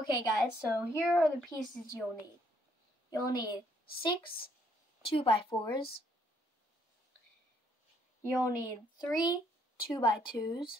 Okay guys, so here are the pieces you'll need. You'll need six 2 by 4s You'll need three 2 by 2s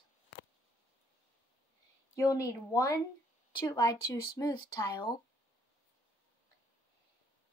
You'll need one 2 by 2 smooth tile.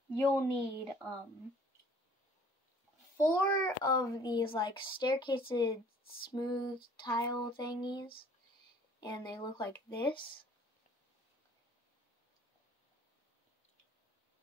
You'll need um, four of these like staircased smooth tile thingies and they look like this.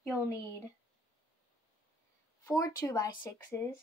You'll need four 2 by 6s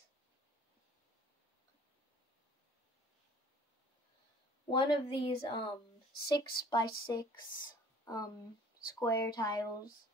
one of these um, 6 by 6 um, square tiles.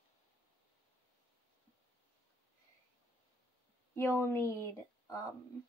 You'll need um,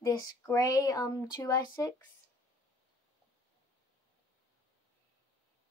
this gray um, 2 by 6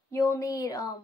You'll need um,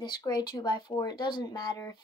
this gray 2x4. It doesn't matter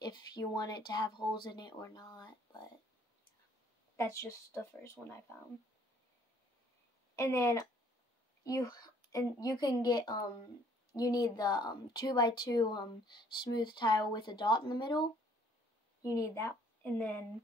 if, if you want it to have holes in it or not, but that's just the first one I found. And then you and you can get um you need the um 2x2 um smooth tile with a dot in the middle. You need that and then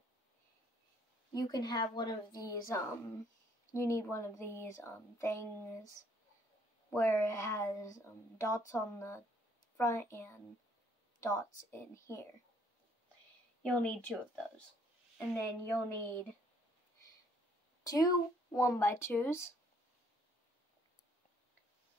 you can have one of these um you need one of these um things where it has um, dots on the front and dots in here. You'll need two of those. And then you'll need two 1 by 2s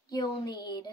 You'll need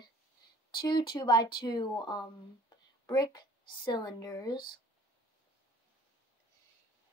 two 2 by 2 um, brick cylinders.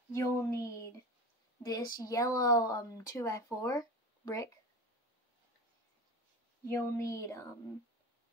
You'll need this yellow um, 2 by 4 brick. You'll need um,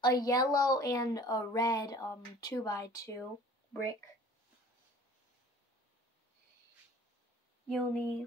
a yellow and a red um, 2 by 2 brick. You'll need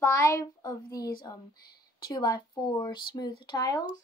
five of these um, 2 by 4 smooth tiles.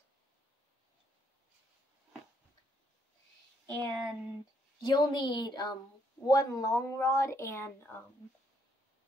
And you'll need um, one long rod and um,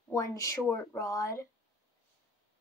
one short rod,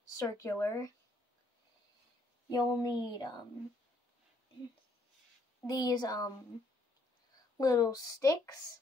circular. You'll need um, these um little sticks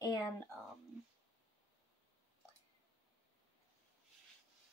and um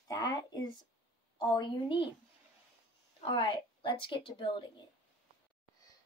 that is all you need. Alright, let's get to building it.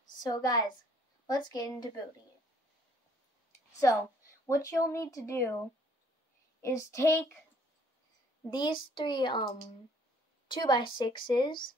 So guys, let's get into building it. So, what you'll need to do is take these three um 2 by 6s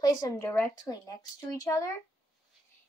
place them directly next to each other,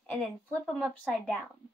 and then flip them upside down.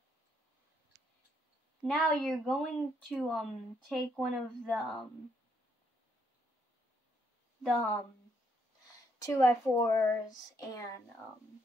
Now you're going to um take one of the um, the um, two by fours and um,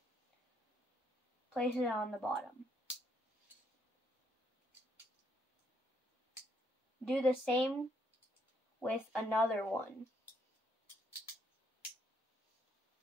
place it on the bottom. Do the same with another one.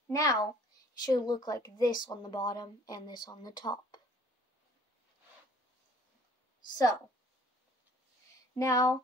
Now, should look like this on the bottom and this on the top. So, now,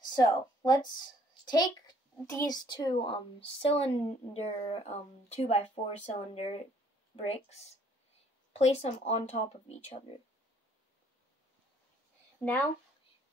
so, let's take these two um, cylinder, um, 2x4 cylinder bricks, place them on top of each other. Now,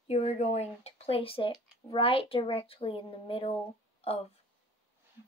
you're going to place it right directly in the middle of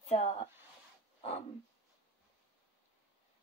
the um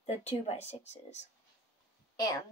the two by sixes. And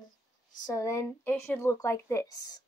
so then it should look like this.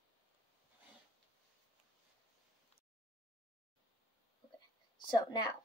Okay. So now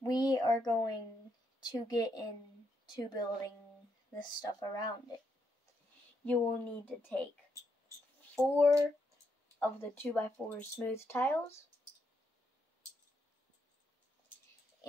we are going to get into building the stuff around it. You will need to take four of the 2x4 smooth tiles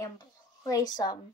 and place them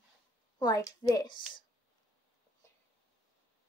like this.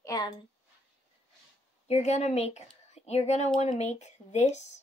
And you're gonna make, you're gonna want to make this,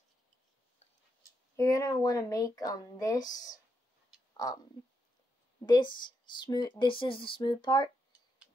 you're gonna want to make um this, um, this smooth, this is the smooth part,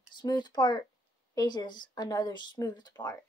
smooth part faces another smooth part.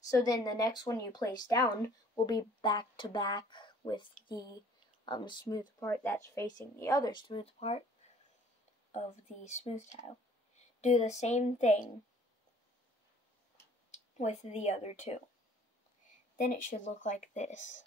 So then the next one you place down will be back to back with the um, smooth part that's facing the other smooth part of the smooth tile. Do the same thing with the other two. Then it should look like this.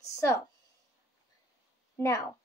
So, now,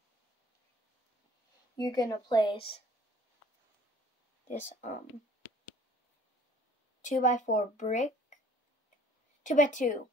you're going to place this um 2 by 4 brick, 2 by 2,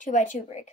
2 by 2 brick,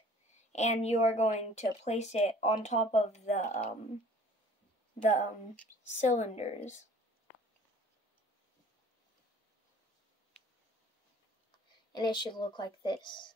and you are going to place it on top of the um, the um, cylinders. And it should look like this.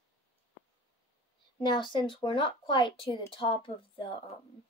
Now, since we're not quite to the top of the um,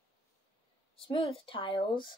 smooth tiles,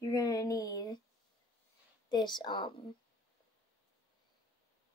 you're going to need this um,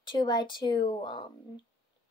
2 by 2 um,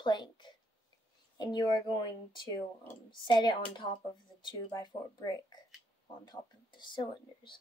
plank. And you are going to um, set it on top of the 2 by 4 brick on top of the cylinders.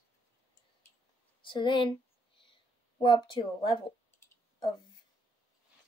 So then we're up to the level of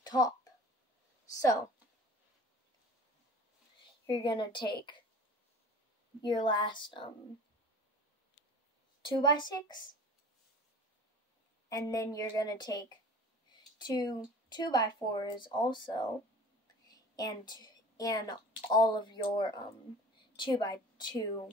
top. So you're to take your last um, 2 by 6 and then you're to take two 2 by 4s also and and all of your um, 2 by 2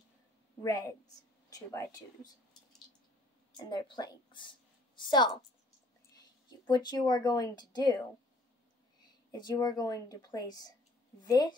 reds 2 by 2s and their planks. So, what you are going to do is you are going to place this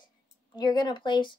you're going to place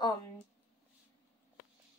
um,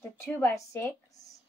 the 2 by 6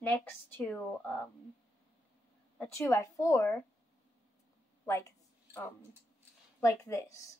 next to um, a 2 by 4 like um, like this.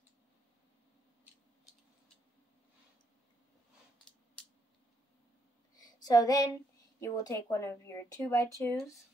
So then you will take one of your 2 by 2s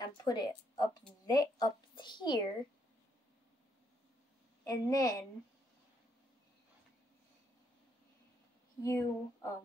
and put it up there, up here and then you um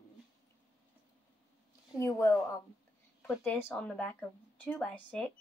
you will um put this on the back of two by six.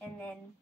And then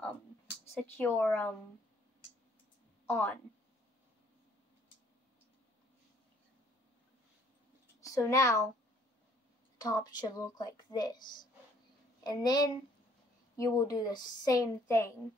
um secure um on. So now the top should look like this. And then you will do the same thing.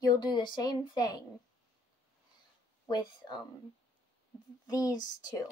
You'll do the same thing with um, these two.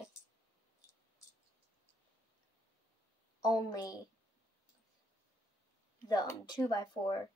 Only the um, 2x4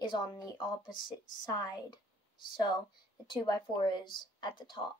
is on the opposite side. So the 2x4 is at the top.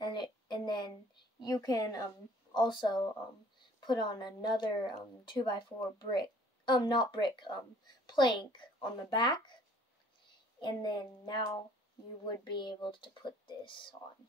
And it and then you can um, also um, put on another um, 2x4 brick um, not brick, um, plank on the back. And then now you would be able to put this on.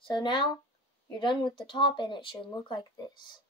So now you're done with the top and it should look like this.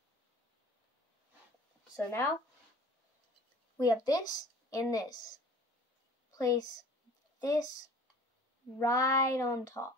So now we have this and this. Place this right on top.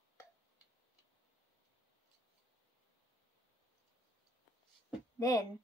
Then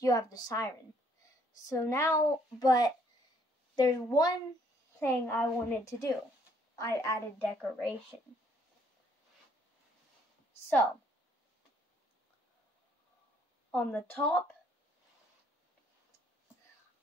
you have the siren. So now, but there's one thing I wanted to do. I added decoration. So, on the top,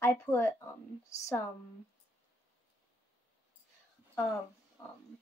I put um, some of, um,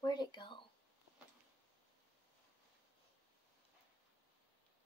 where'd it go?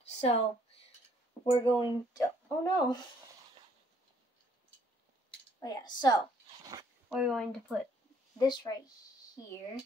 So, we're going to, oh no. Oh yeah, so we're going to put this right here.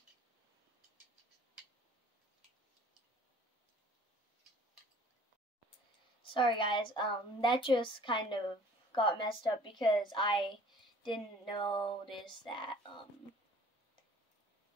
Sorry guys, um, that just kind of got messed up because I didn't notice that, um,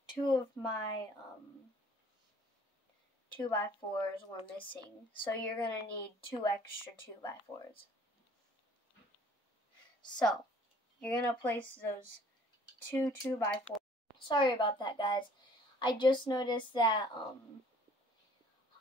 two of my, um, 2 by 4s were missing. So you're to need two extra 2 by 4s. So, you're to place those two 2 by 4s Sorry about that, guys. I just noticed that um,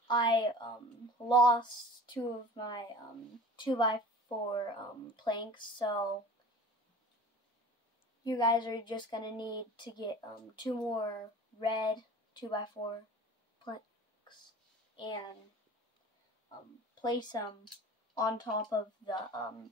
I um, lost two of my um, 2 by 4 um, planks, so you guys are just to need to get um, two more red 2 by 4 planks and um, place them on top of the um,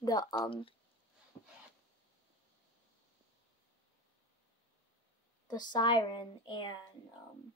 the um, the siren and um,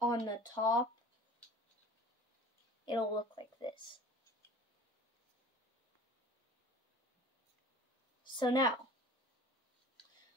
on the top it'll look like this. So now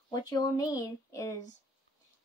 what you'll need is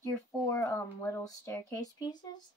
your four um, little staircase pieces.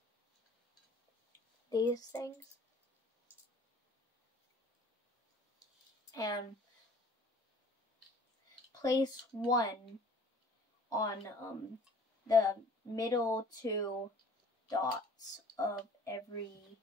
These things. And place one on um, the middle two dots of every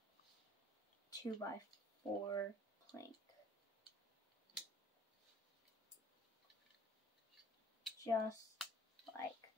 2 by 4 plank. Just like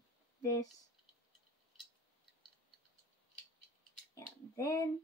this. And then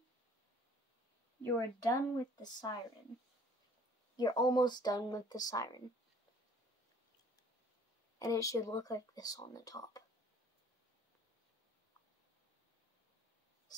you're done with the siren. You're almost done with the siren and it should look like this on the top.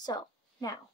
So, now,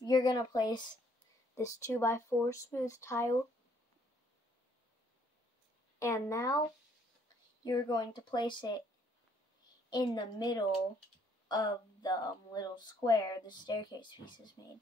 you're going to place this 2x4 smooth tile, and now you're going to place it in the middle of the um, little square the staircase piece is made.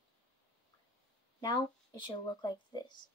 Now, it should look like this.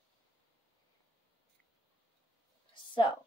So,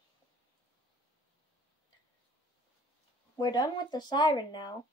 we're done with the siren now.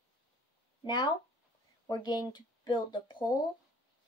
Now, we're going to build the pole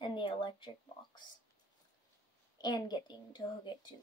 and the electric box. And getting to hook it to.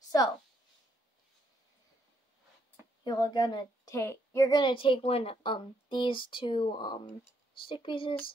So, you're gonna take you're gonna take one um these two um stick pieces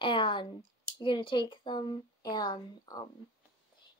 and you're gonna take them and um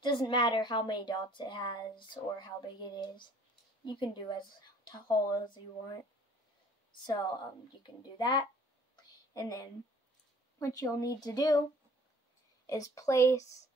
doesn't matter how many dots it has or how big it is. You can do as tall as you want. So um, you can do that. And then what you'll need to do is place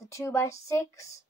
the 2 by 6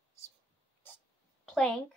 plank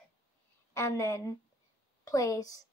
and then place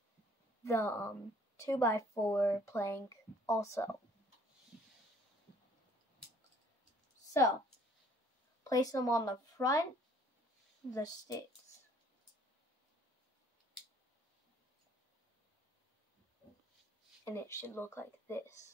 the um, 2 by 4 plank also. So, Place them on the front, the sticks. And it should look like this.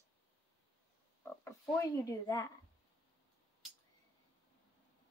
But before you do that,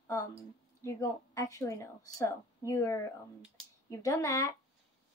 um, you go, actually no, so you're, um, you've done that,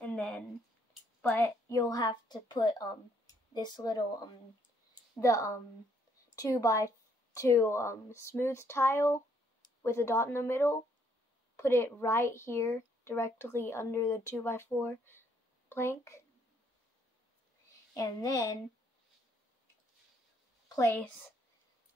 and then, but you'll have to put, um, this little, um, the, um, two by two, um, smooth tile with a dot in the middle, put it right here directly under the 2x4 plank. And then place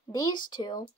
these two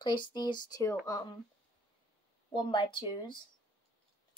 place these two um one by twos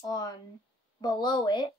on below it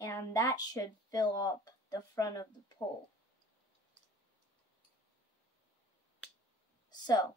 and that should fill up the front of the pole. So,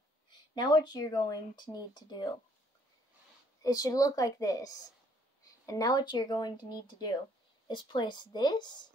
now what you're going to need to do, it should look like this. And now what you're going to need to do is place this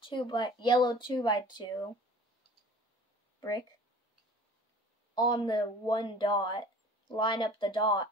two by yellow two by two brick on the one dot, line up the dot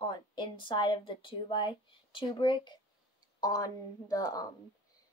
on inside of the two by two brick on the um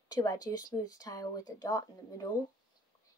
two by two smooth tile with a dot in the middle,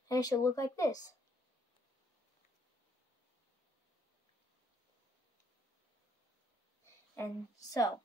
and it should look like this. And so,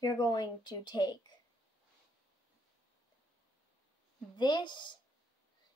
you're going to take this,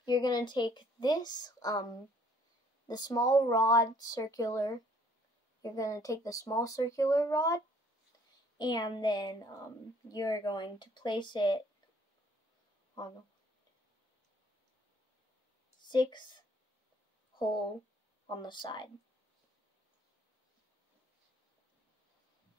you're going to take this, um, the small rod circular, you're going to take the small circular rod, and then um, you're going to place it on the sixth hole on the side.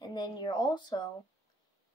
And then you're also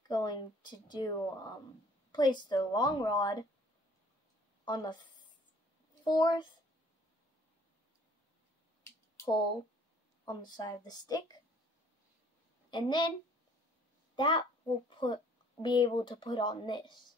going to do, um, place the long rod on the fourth hole on the side of the stick. And then that will put be able to put on this,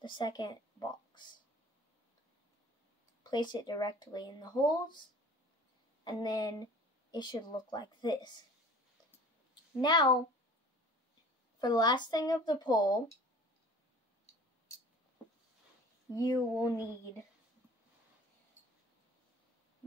the second box. Place it directly in the holes, and then it should look like this. Now, for the last thing of the pole, you will need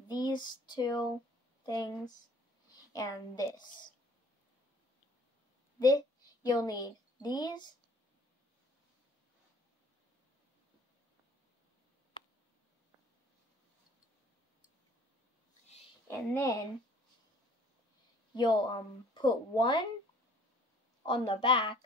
these two things and this. This you'll need these and then you'll um put one on the back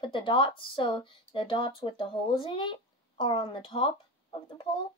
put the dots so the dots with the holes in it are on the top of the pole.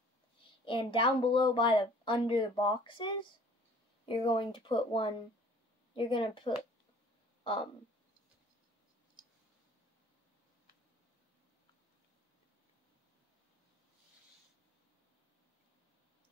And down below by the under the boxes you're going to put one you're to put um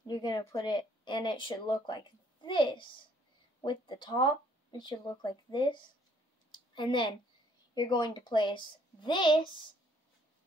you're going to put it and it should look like this with the top it should look like this. And then you're going to place this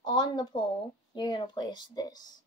on the pole. You're going to place this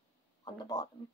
on the bottom.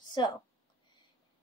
So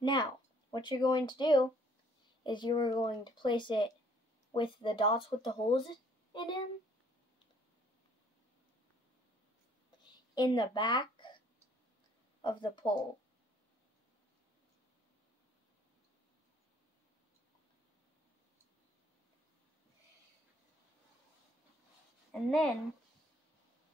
now what you're going to do is you're going to place it with the dots with the holes in them. In the back of the pole. And then,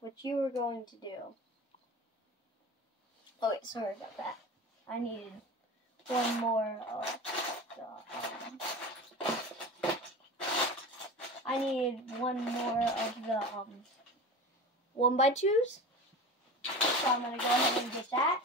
what you were going to do. Oh, wait, sorry about that. I needed one more of the, um, I needed one more of the, um, one by twos. So I'm going to go ahead and get that.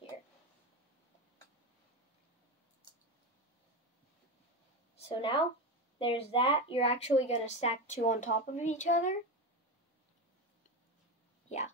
Here. So now, there's that. You're actually going to stack two on top of each other. Yeah.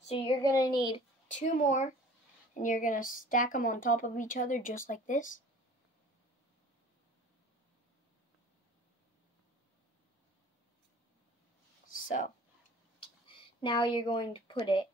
So you're going to need two more, and you're going to stack them on top of each other just like this. So now you're going to put it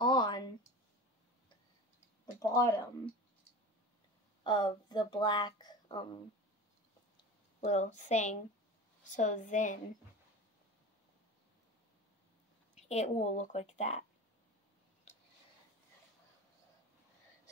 on the bottom of the black um, little thing so then it will look like that.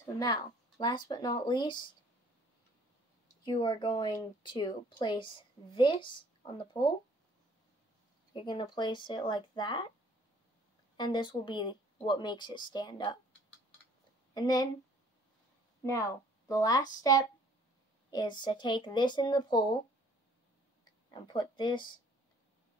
So now, last but not least, you are going to place this on the pole. You're going to place it like that. And this will be what makes it stand up. And then, now, the last step is to take this in the pole and put this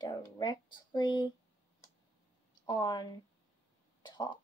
directly on top.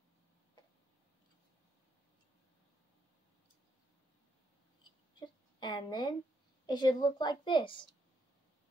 and then it should look like this.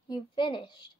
You've finished.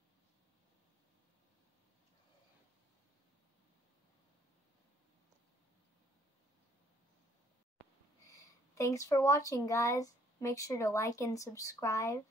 Thanks for watching guys. Make sure to like and subscribe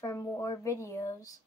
for more videos.